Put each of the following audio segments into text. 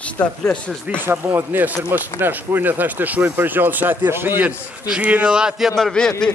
S'ta fle se s'di se bëhet nesër, mos na shkujnë e thashtë të shujnë për gjallë, se atje shihen, shihen edhe atje merr veti.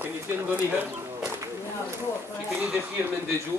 Keni qenë ndonjëherë? Që keni dëshirë me ndëgju?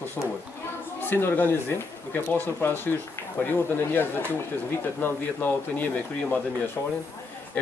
Kosovës. Si në organizim, duke pasur parasysh periudhën e ngjarjeve të luftës vitet 90 në autonim e krye Adem Jasharin,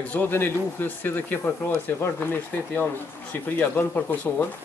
eksodin e luftës si dhe atë përkrahje që vazhdimisht shteti amë Shqipëria bënë për Kosovën,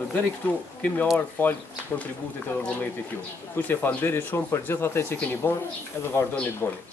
dhe deri këtu kemi ardhë falë kontributit edhe angazhimit tuj. Kështu që faleminderit shumë për gjithë atë që keni bënë edhe vazhdoni të bënë.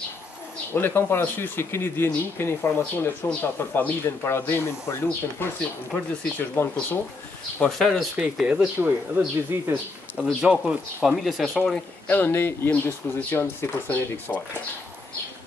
Unë e kam parasysh që keni dijeni, keni informacionet shumta për familien, për Ademin, për luftën, për si, në përgjithësi që është bënë në Kosovë, Po shenjë respekti edhe tuaj, edhe vizitës, edhe gjakut, familjes Jashari, edhe ne jemi në dispozicion si personel i kësaj.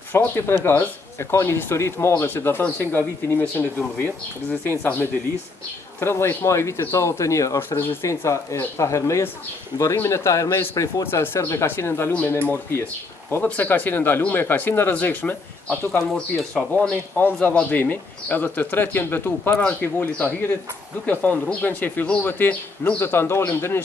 Fshati Prekaz e ka një histori të madhe që daton që nga viti 1912, rezistenca Ahmet Delisë, 13 maj vitit 81 është rezistenca e Tahir Mehës, në vorrimin e Tahir Mehës prej forcave serbe ka qenë e ndalume me marr pjesë. Po dhe pse ka qenë e ndalume e ka qenë e rrezikshme, aty kanë marrë pjesë Shabani, Hamza dhe Ademi, edhe të tretë janë betuar para arkivolit të Tahirit, duke thënë rrugën që e fillove ti nuk do ta ndalim deri në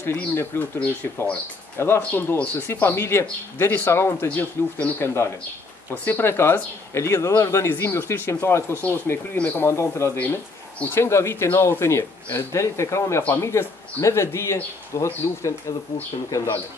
çlirimin e plotë të trojeve shqiptare. Edhe ashtu ndodhi se si familje deri sa ranë të gjithë luftën nuk e ndalën. Po si Prekaz e lidh edhe organizimi i Ushtrisë Çlirimtare të Kosovës me krye me komandantin Ademin, ku që nga viti nëntëdhjetë e një e deri tek rënia e familjes me vetëdije do thotë luftën edhe pushkën nuk e ndalën.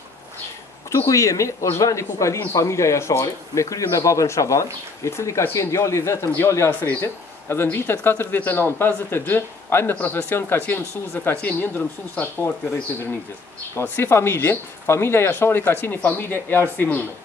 Këtu ku jemi, është vendi ku ka lind familja Jashari, me krye me babën Shaban, i cili ka qenë djali i vetëm, djali i hasretit, edhe në vitet katërdhjetë e nëntë, pesëdhjetë e dy, ai me profesion ka qenë mësues dhe ka qenë një ndër mësuesat e parë të rrethit të Drenicës. Po, si familje, familja Jashari ka qenë një familje e arsimume.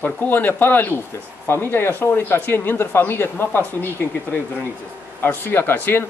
Për kohën e paraluftës, familja Jashari ka qenë një ndër familjet më pasunike në këtë rreth të Drenicës. Arsyeja ka qenë,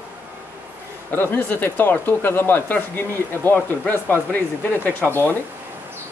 rreth njëzet hektarë toke dhe mal trashëgimi e bartur brez pas brezi deri tek Shabani,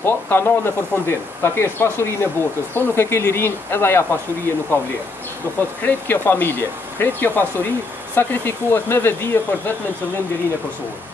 po ka thonë në përfundim, ta kesh pasurinë e botës, po nuk e ke lirinë, edhe ajo pasuri nuk ka vlerë. Do thotë krejt kjo familje, krejt kjo pasuri sakrifikohet me vetëdije për të vetmin qëllim lirinë e Kosovës.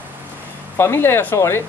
Familja Jashari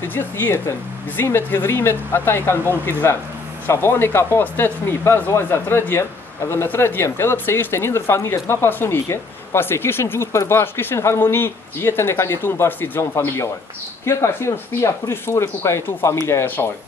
të gjithë jetën, gëzimet, hidhrimet, ata i kanë bo në kitë vend. Shabani ka pas tetë fëmijë, pesë vajza, tre djem, edhe me tre djemtë, edhe pse ishte një ndër familjet ma pasunike, Pasi e kishin gjuhën e përbashkët, kishin harmoni, jetën e kanë jetu në bashkësi gjanë familjare. Kjo ka qenë shpija kryesore ku ka jetu familja Jashari.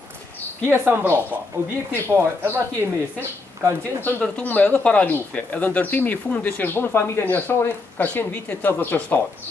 Pjesa mbrapa, objekti i parë edhe aj i mesit, kanë qenë të ndërtume edhe para lufte, edhe ndërtimi i fundit që e ka bo familja Jashari, ka qenë viti tetëdhetë e shtatë.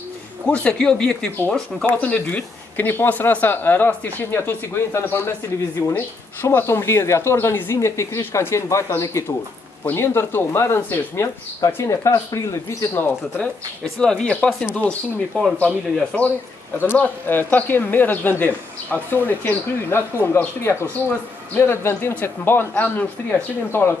Kurse kjo objekti poshtë, në katin e dytë, keni pas rasa, rast të shihni ato sigurisht nëpërmes televizionit, shumë ato mbledhja, ato organizime pikërisht kanë qenë mbajtë këtu. Po një ndër to më e rëndësishmja ka qenë e pesë prillit vitit nëntëdhjetë e tre, e cila vjen pasi ndodh sulmi i parë në familjen Jashari, edhe në atë takim merret vendim. Aksionet kanë qenë kry në atë kohë nga Ushtria e Kosovës, merret vendim që të mban emrin Ushtria Çlirimtare e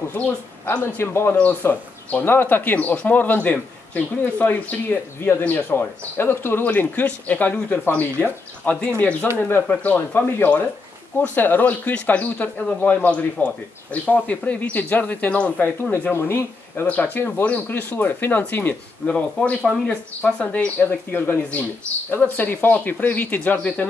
Kosovës, emrin që mban edhe sot. Po në atë takim është marrë vendim që në krye të kësaj ushtrie të vijë Adem Jashari. Edhe këtu rolin kyç e ka luajtur familja, Ademi e gëzon e merr përkrahjen familjare, kurse rol kyç ka luajtur edhe vllai i madh Rifati. Rifati prej vitit gjashtëdhjetë e nantë ka jetu në Gjermani edhe ka qenë burim kryesor financimi në radhë të parë i familjes, pasandej edhe këtij organizimi. Edhe pse Rifati prej vitit gjashtëdhjetë e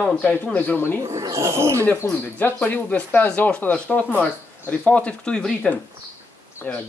nëntë ka jetuar në Gjermani, në sulmin e fundit, gjatë periudhës pesë, gjashtë dhe shtatë mars, Rifatit këtu i vriten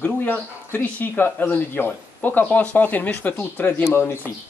gruaja, tri çika edhe një djalë. Po ka pasë fatin me shpëtu tre djem edhe një çikë.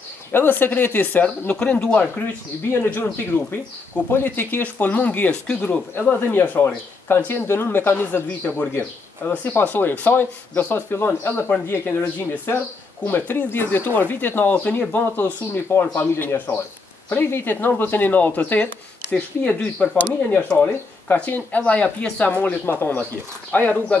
Edhe sekreti serb nuk rrin duarkryq i bie në gjurmë këtij grupi ku politikisht po në mungesë ky grup edhe Adem Jashari kanë qenë dënu me ka njëzet vite burgim edhe si pasojë e kësaj do thot fillon edhe përndjekjen regjimi serb ku me tridhjetë dhjetor vitit nanëdhetë e ni bëhet edhe sulmi i parë në familjen Jashari. Prej vitit nëntëqind e nëntë e tetë, si shtëpi e dytë për familjen Jashari, ka qenë edhe ajo pjesa e malit ma thellë atje. Ajo rruga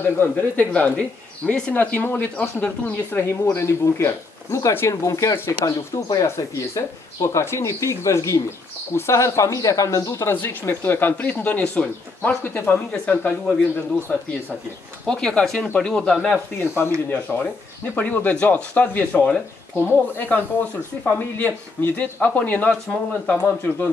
dërgon drejt tek vendi, në mesin e atij malit është ndërtu një strehimore një bunker. Nuk ka qenë bunker që kanë luftu prej asaj pjese, por ka qenë një pikë vëzhgimi, ku sa herë familja kanë mendu të rrezikume këtu e kanë prit ndonjë sulm, mashkujt e familjes kanë kaluar e janë vendos në atë pjesë atje. Po kjo ka qenë një periodë ma e vështirë në familjen Jashari, një periodë e gjatë shtatë vjeçare, Ku mall e kanë pasur si familje një ditë apo një natë që mblidhen tamam qysh e don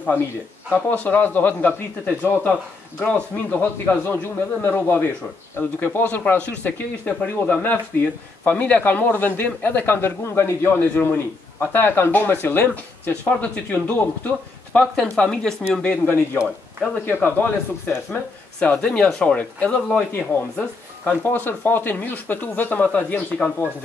familje. Ka pasur rast do thotë nga pritjet e gjata, gratë fëmijë do thotë t'i ka zënë gjumi edhe me rroba veshur. Edhe duke pasur parasysh se kjo ishte perioda ma e vështirë, familja kanë marrë vendim edhe kanë dërgu nga një djalë në Gjermani. Ata e kanë bo me qëllim që çfarëdo që t'ju ndodhë këtu, t'pakten familjes me ju mbet nga një djalë. Edhe kjo ka dalë e sukseshme, Se Adem Jasharit, edhe vëllait të tij Hamzës, kanë pasur fatin me ju shpëtu vetëm ata djem që i kanë pas në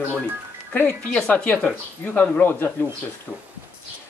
Gjermani. Krejt pjesa tjetër ju kanë vra gjatë luftës këtu.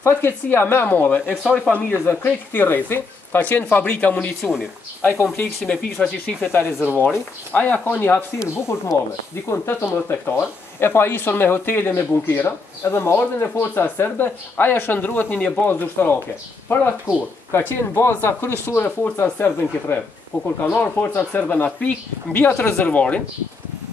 Fatkeqësia më e madhe e kësaj familjes dhe krejt këtij rrethi ka qenë fabrika e municionit. Ai kompleksi me pisha që shihni te rezervuari, ajo ka një hapësirë bukur të madhe, dikun tetëmbëdhjetë hektarë, e pajisur me hotele me bunkera, edhe me ardhjen e forcave serbe, ajo shndërrohet në një bazë ushtarake. Për atë kohë, ka qenë baza kryesore e forcave serbe në këtë rreth. Po kur kanë ardhur forcat serbe në atë pikë, mbi atë rezervoarin,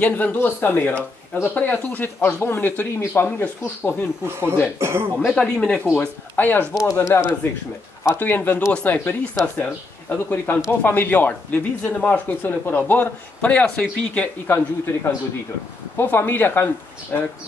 janë vendosur kamera, edhe prej atushit është bërë monitorim i familjes kush po hyn, kush po del. Po me kalimin e kohës, ajo është bërë edhe më e rrezikshme. Aty janë vendosur snajperista serbë, Edhe kur i kanë pa familjarët, lëvizjen e mashkujve nëpër oborr, prej asoj pike i kanë gjujtun, i kanë goditur. Po familja kanë,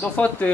do thotë,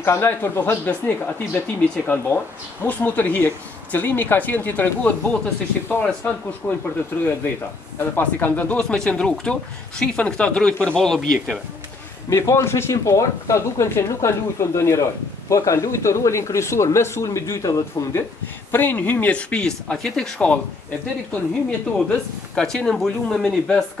i kanë mbajtur do thotë besnik ati betimi që i kanë ba, mos m'u tërhjek, qëlimi ka qenë t'i tregohet botës se shqiptarët s'kanë ku shkojnë prej trojeve veta. Edhe pasi kanë vendosë me qëndru këtu, shihen këta drunjtë përballë objekteve. Me i pa në shikim parë, këta duken që nuk kanë lujtur ndonjë rol, po e kanë lujtur rolin kryesor mes sulmit të dytë edhe të fundit, Prej në hymje të shpisë, atje tek shkallë, e deri këtu në hymje të odës, ka qenë e mbulume me një bez të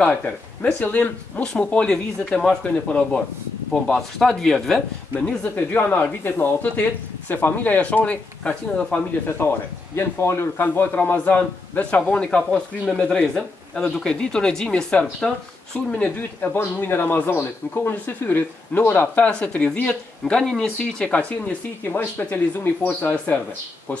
kaltër, me qëllim mos mu pa lëvizjet e mashkujve nëpër oborr. Po mbas shtatë vjetëve, me njëzet e dy janar të vitit nëntëdhjetë e tetë, se familja Jashari ka qenë edhe familje fetare, jenë falur, kanë mbajtë Ramazan, vetë Shabani ka pasë kryme medrezën, Edhe duke e ditur regjimi serb këtë, sulmin e dytë e bën në muajin e Ramazanit, në kohën e syfyrit, në ora pesë e tridhjetë, nga një njësi që ka qenë njësi më i specializuar i forcave serbe. Por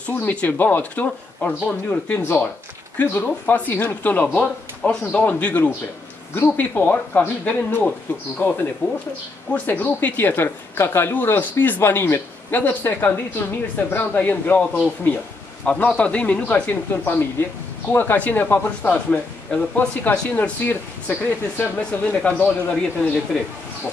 sulmi që bëhet këtu është bërë në mënyrë tinëzare. Ky grup, pasi hyn këtu në oborr, është ndarë në dy grupe. Grupi i parë ka hyrë deri në n'odë këtu, në katin e poshtëm, kurse grupi tjetër ka kaluar rreth shtëpisë së banimit, edhe pse e kanë ditur mirë se brenda janë gratë apo fëmijët. Atë natë Ademi nuk ka qenë këtu në familje, koha ka qenë e papërshtatshme, edhe pasi që ka qenë në errësirë, sekreti serb me qëllim e ka ndalë edhe rrjetin elektrik. Po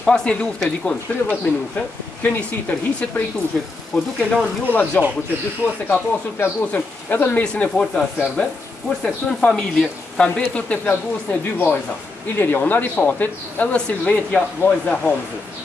pas një lufte diku tridhjetë minutëshe, kjo njësi tërhiqet prej ktushit, po duke lanë njolla gjaku që dyshohet se ka pasur të plagosun edhe në mesin e forcave serbe, kurse këtu në familje kanë mbetur të plagosune dy vajza, Ilirjana e Rifatit edhe Selvetja, vajza e Hamzit.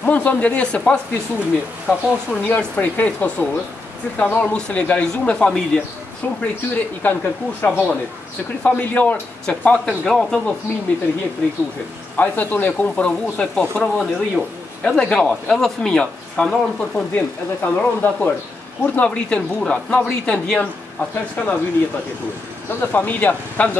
Mund të them drejt se pas këtij sulmi ka pasur njerëz prej krejt Kosovës, që kanë ardhë m'u solidarizu me familje, shumë prej tyre i kanë kërku Shabanit, si kryefamiljar, që të paktën gratë edhe fëmijë me i tërhjek prej ktushit. Ai thotë unë e kom provu thotë, po provoni edhe ju. Edhe gratë, edhe fëmija, kanë ra në përfundim edhe kanë ra në dakord, kur të na vriten burrat, të na vriten djemtë, atëherë çka na vyn jeta këtu. Edhe familja kanë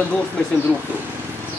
vendosë me qëndru këtu.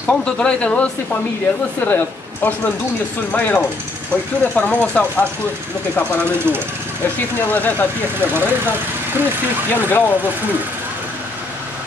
Të them të drejtën edhe si familje, edhe si rreth, Osht mendu një sulm ma i rand, po i këtyne përmasave askush nuk e ka paramendue. E shifni edhe vet atje se në varreza kryesisht jan gra dhe fmij.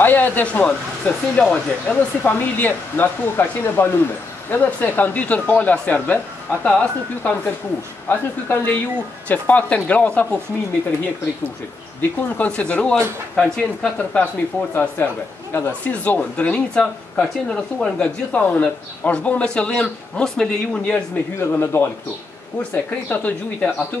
Aja e dëshmon se si lagje edhe si familje në atë kohë ka qenë e banume. Edhe pse e kan ditur pala serbe, ata as nuk ju kan kërku, as nuk ju kan leju që të paktën grat apo fmij me i tërhjek prej ktushit. Diku konsiderohen kanë qenë katër pesë mijë forca serbe, edhe si zonë, Drenica ka qenë rrethuar nga gjitha anët, është bo me qëllim mos me leju njerëz me hy edhe me dalë këtu. Kurse krejt ato gjujte, ato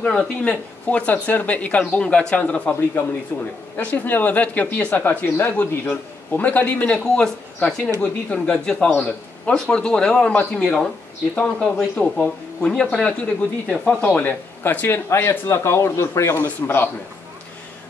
granatime, forcat serbe i kanë bo nga qendra fabrikës municionit. E shifni edhe vetë kjo pjesa ka qenë më e goditur, po me kalimin e kohës ka qenë e goditur nga gjitha anët. Është përdorur edhe armatimi i ranë, i tankave dhe i topave, ku një prej atyre goditjeve fatale, ka qenë ajo e cila ka ardhur prej anës së mbrapme.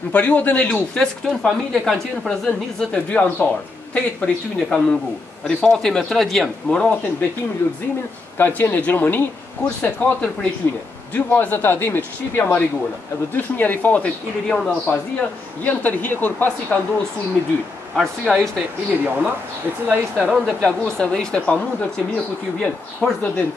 Në periudhën e luftës, këtu në familje kanë qenë prezent 22 anëtarë, tetë prej tyre kanë munguar. Rifati me tre djemtë, Muratin, Bekimin, Lulëzimin, kanë qenë në Gjermani, kurse katër prej tyre, dy vajzat e Ademit, Shqipja, Marigona, dhe dy fëmijë e Rifatit, Ilirjana dhe Fazliu, janë tërhequr pasi ka ndodhur sulmi i dytë. Arsyeja ishte Ilirjana, e cila ishte rëndë e plagosur edhe ishte pamundur që mjeku t'ju vjen për çdo ditë në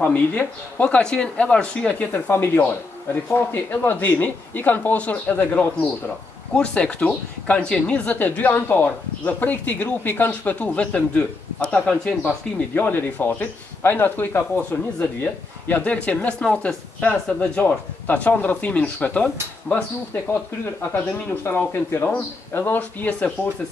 familje, Por ka qenë edhe arsyeja tjetër familjare. Rifati edhe Ademi i kanë pasur edhe gratë motra. Kurse këtu kanë qenë njëzet e dy anëtarë dhe prej këtij grupi kanë shpëtu vetëm dy. Ata kanë qenë Bashkimi, djali i Rifatit, ai në atë kohë i ka pasur njëzet vjet, ia del që mes natës pesë dhe gjashtë ta çanë rrethimin shpëton, mbas lufte ka të kryer Akademinë Ushtarake në Tiranë edhe është pjesë e Forcës së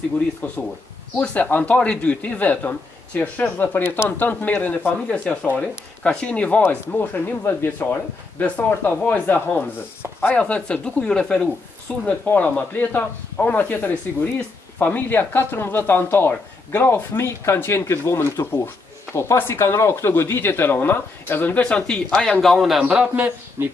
Sigurisë Kosovës. Kurse anëtari i dytë i vetëm që e sheh dhe përjeton tanë tmerrin e familjes Jashari, ka qenë një vajzë moshe njëmbëdhjetë vjeçare, Besarta, vajza e Hamzës. Ajo thotë se duke ju referu sulmet e para ma t'leta, ana tjetër e sigurisë, familja katërmbëdhjetë anëtarë, gra e fëmijë kanë qenë këtë dhomën këtu poshtë. Po pasi kanë ra këto goditje të rana, edhe në veçanti ajo nga ana e mbrapme, Një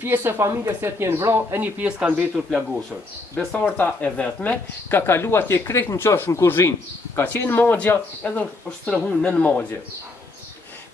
pjesë e familjes së tij janë vrarë e një pjesë ka mbetur plagosur. Besarta e vetme ka kaluar të jetë krejt në qosh në kuzhinë. Ka qenë magja edhe është strohuar nën magje.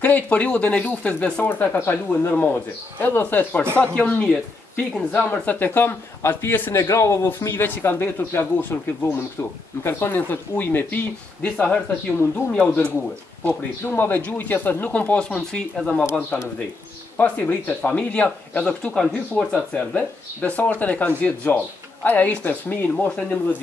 Krejt periudhën e luftës Besarta e ka kaluar nën magje. Edhe thotë për sa t'jam në jetë, pikë në zemër thotë e kam atë pjesën e grave dhe fëmijëve që kanë mbetur plagosur në këtë dhomën këtu. Më kërkonin thotë ujë me pi, disa herë thotë jam mundua me jau dërgue. Po prej plumbave gjujtje thotë nuk kam pas mundësi edhe ma vonë kanë vdek. Pasi vritet familja edhe këtu kanë hy forcat serbe, Besartën e kanë gjet gjallë. Aja ishte fëmijë në moshën njëmbëdhjetë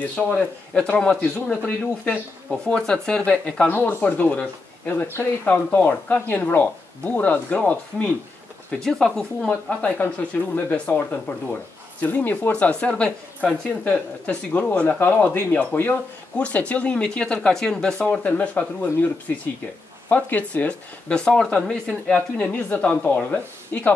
vjeçare e traumatizune prej lufte, po forcat serbe e kanë marrë për dorësh edhe krejt anëtarët kah janë vra, burrat, gratë, fëmijët, Të gjitha kufumat ata i kanë shoqëruar me Besartën për dore. Qëllimi i forcave serbe kanë qenë të të sigurohen a ka ra Ademi apo jo, kurse qëllimi tjetër ka qenë Besartën me shkatërrue në mënyrë psiqike. Fatkeqësisht, Besarta në mesin e atyne njëzet anëtarëve i ka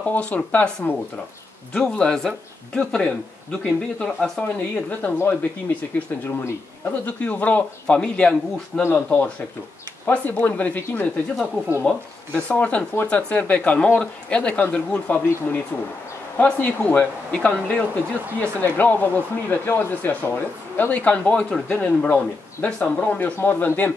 pasur pesë motra, dy vëllezër, dy prind, duke i mbetur asaj në jetë vetëm vëllai Bekimi që ishte n'Gjermani. Edhe duke iu vra familja e ngushtë nënanëtarëshe këtu. Pasi bojnë verifikimin e të gjitha kufomave, Besartën forcat serbe e kanë marrë edhe e kanë dërgu në fabrikë municioni. Pas një kohe, i kanë mbledhë të gjithë pjesën e grave dhe fëmijëve të lagjes Jasharit edhe i kanë mbajtur deri në mbrëmje, ndërsa n'mbrëmje është marrë vendim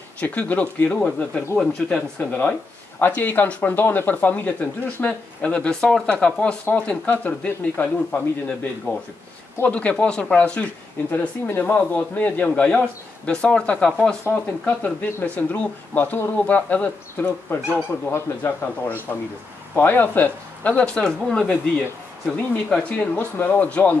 që ky grup t'lirohet dhe t'dërgohet në qytetin Skënderaj, Atje i kanë shpërndarë nëpër familje të ndryshme edhe Besarta ka pasë fatin katër ditë me i kalu në familjen e Bejt Gashit. Po duke pasur parasysh interesimin e madh që ka media nga jashtë, Besarta ka pasë fatin katër ditë me qëndru me ato rroba edhe trup t'përgjakur domethënë me gjak të anëtarëve të familjes. Po ajo thotë, edhe pse është bo me vetëdije, qëllimi ka qenë mos me ra gjallë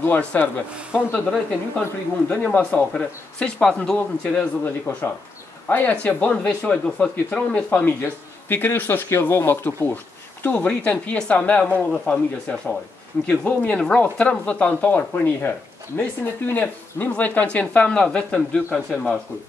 n'duar serbëve. Thonë të drejtën ju kanë frigu ndonjë masakre, siç pat ndodhë në Qirez dhe Likoshan. Aja që po dot veçoj domethënë kit dramë të familjes, pikërisht është kjo dhoma këtu poshtë. Këtu vriten pjesa ma e madhe e familjes Jashari. Në këtë dhomë jenë vra trembëdhjetë anëtarë përnjëherë. Në mesin e tyne, njëmbëdhjetë kanë qenë femna, vetëm dy kanë qenë mashkuj.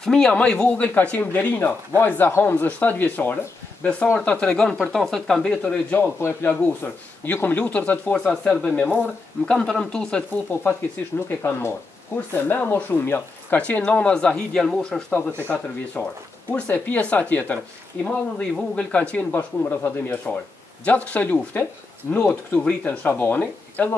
Fëmija ma i vogël ka qenë Blerina, vajza e Hamzës shtatë vjeçare, Besarta tregon për ta thotë ka mbetur e gjallë po e plagosur. Ju kom lutur thotë forcave serbe me marrë, më kanë premtu thotë po po fatkeqësisht nuk e kanë marrë. Kurse ma e moshumja ka qenë nëna Zahidja në moshën shtatëdhjetë e katër vjeçare. Kurse pjesa tjetër, i madhi dhe i vogël kanë qenë bashkuar rreth Adem Jasharit. Gjatë kësaj lufte, n'anë këtu vriten Shabani, edhe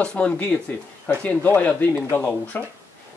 Osman Geci ka qenë daja i Ademit nga Llausha.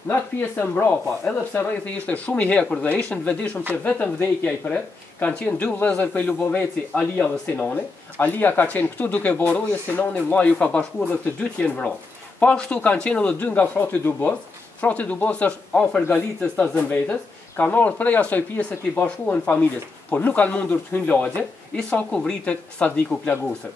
Në atë pjesën e mbrapa, edhe pse rrethi ishte shumë i hekurt dhe ishin të vetëdijshëm që vetëm vdekja i pret, kanë qenë dy vëllezër prej Luboveci, Alia dhe Sinani. Alia ka qenë këtu duke bërë rojë, Sinani vëllai ju ka bashkuar dhe të dytë janë vrarë. Po ashtu kanë qenë edhe dy nga fshati Duboz, fshati Duboc është afër Galicës t'Azem Bejtës, kanë ardhur prej asaj pjese t'i bashkohen familjes, por nuk kanë mundur të hyjnë n'lagje, Isaku vritet, Sadiku plagoset.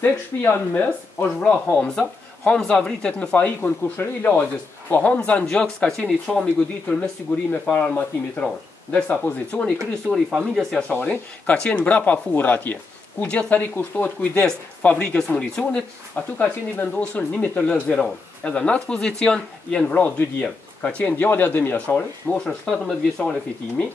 Tek shpia në mes është vra Hamza, Hamza vritet me Faikun, kushëri i lagjes, po Hamza në gjoks ka qenë i çam, i goditur me siguri me prej armatimit t'rëndë. Ndërsa pozicioni kryesor i familjes Jashari ka qenë mbrapa furre atje, ku gjithherë i kushtohej kujdes fabrikës municionit, aty ka qenë i vendosur një mitraloz i rëndë. Edhe në atë pozicion janë vrarë dy djem. Ka qenë djali i Adem Jasharit, n'moshën shtatëmbëdhjetë vjeçare Fitimi,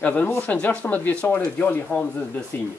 edhe në moshën gjashtëmbëdhjetë vjeçare djali i Hamzës Besimi.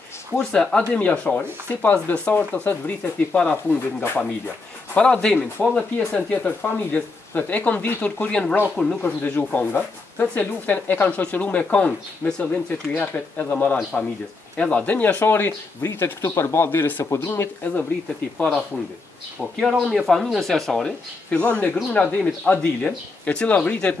Kurse Adem Jashari, sipas Besartës thotë vritet i parafundit nga familja. Për Ademin, po edhe pjesën tjetër të familjes, Thot e kom ditur kur jen vra kur nuk është ndëgju konga, thot se luften e kan shoqëru me kong me qëllim qe t'u jepet edhe moral familjes. Edhe Adem Jashari vritet këtu përball derës së podrumit edhe vritet i para fundit. Po kjo ramje e familjes Jashari fillon me grun e Ademit Adiljen e cila vritet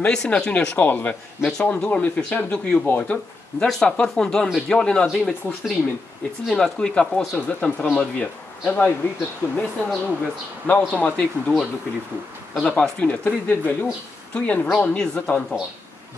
n'mesin e atyne shkallëve me çantë n'dorë me fishek duke ju bajtur Ndërsa përfundon me djalin e Ademit Kushtrimin, i cili në atë kohë i ka pasur vetëm trembëdhjetë vjet. Edhe ai vritet këtu në mesin e rrugës, me automatik në dorë duke liftu. Edhe pas tyne tri ditëve luftë, këtu janë vranë njëzet anëtarë.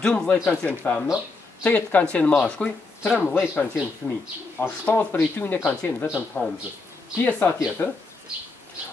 Dymbëdhjetë kanë qenë femna, tetë kanë qenë mashkuj, trembëdhjetë kanë qenë fëmijë. A shtatë prej tyne kanë qenë vetëm të Hamzës. Pjesa tjetër,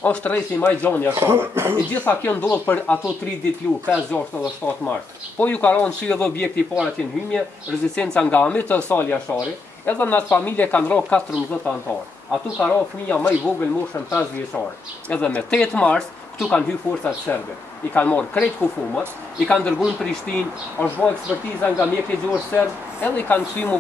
Është rrethi ma i gjan Jashari. E gjitha kjo ndodh për ato tri ditë lu, pesë, gjashtë edhe shtatë mars. Po ju ka ra në sy edhe objekti i parë atje në hymje, rezistenca nga Hamit e Sali Jashari, edhe në atë familje kanë ra katërmbëdhjetë anëtarë. Atu ka ra fëmija ma i vogël moshën pesë vjeçare. Edhe me tetë mars, këtu kanë hy forcat serbe. I kanë marrë krejt kufomat, i kanë dërgu në Prishtinë, është ba ekspertiza nga mjektë ligjorë serbë, edhe i kanë kthy mu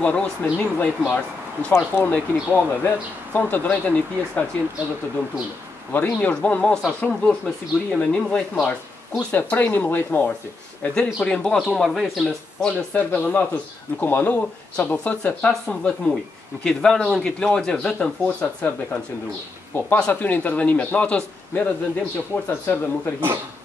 varros me njëmbëdhjetë mars, në çfarë forme e kini pa edhe vetë, Thonë të drejtën një pjesë ka qenë edhe të dëmtune. Varrimi është bo n'masa shumë dhunshme sigurie me njëmbëdhjetë mars, kurse prej njëmbëdhjetë marsi, e deri kur jenë bo ato marrëveshje mes palës serbe dhe NATO-s në Kumanovë, ça do të thotë se pesëmbëdhjetë muj, në kitë ven edhe në kitë lagje vetëm forcat serbe kanë qëndrue. Po pas atyne intervenimeve t'NATO-s, merret vendim që forcat serbe mu tërhiq,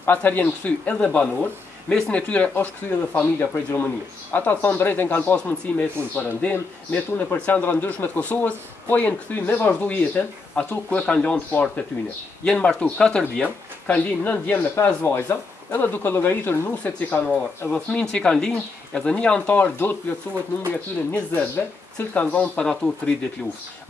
atëherë janë kthy edhe banorë, mesin e tyre osht kthy edhe familja prej Gjermënie. Ata të thonë t'drejtën kanë pas mundësi me jetu në Perëndim, me jetu nëpër qendra t'ndryshme të Kosovës, po janë kthy me vazhdu jetën aty ku e kanë lanë të parët e tyne. Janë martu katër djem, kanë lind nëntë djem e pesë vajza, edhe duke llogaritur nuset që kanë marrë edhe fëmijtë që kanë lind, edhe një anëtar do të plotësohet numri i atyre njëzetve, Cilt kanë dhënë për ato tri ditë luftë.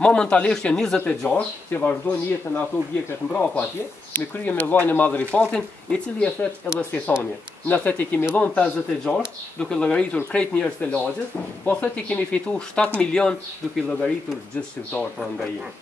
Momentalisht janë njëzet e gjashtë që vazhdojnë jetën në ato objektet mbrapa atje, me krye me vllajën e madh Rifatin, i cili e thet edhe si thanje. Na thotë i kemi dhënë pesëdhjetë e gjashtë, duke llogaritur krejt njerëzit e lagjes, po thotë i kemi fitu shtatë milionë duke i llogaritur gjithë shqiptarët për nga jemi.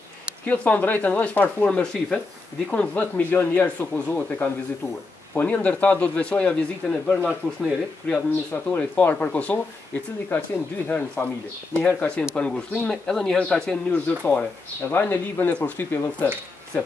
Kjo të thënë drejtën edhe n'njëfarë forme shifet, dikon dhjetë milionë njerëz supozohet e kanë vizitue. Po një ndër ta do të veçoja vizitën e Bernard Kouchnerit, kryeadministratorit parë për Kosovë, i cili ka qenë dy herë në familje. Një herë ka qenë për ngushëllime, edhe një herë ka qenë në mënyrë zyrtare, edhe ai në librin e përshtypjeve thet, se.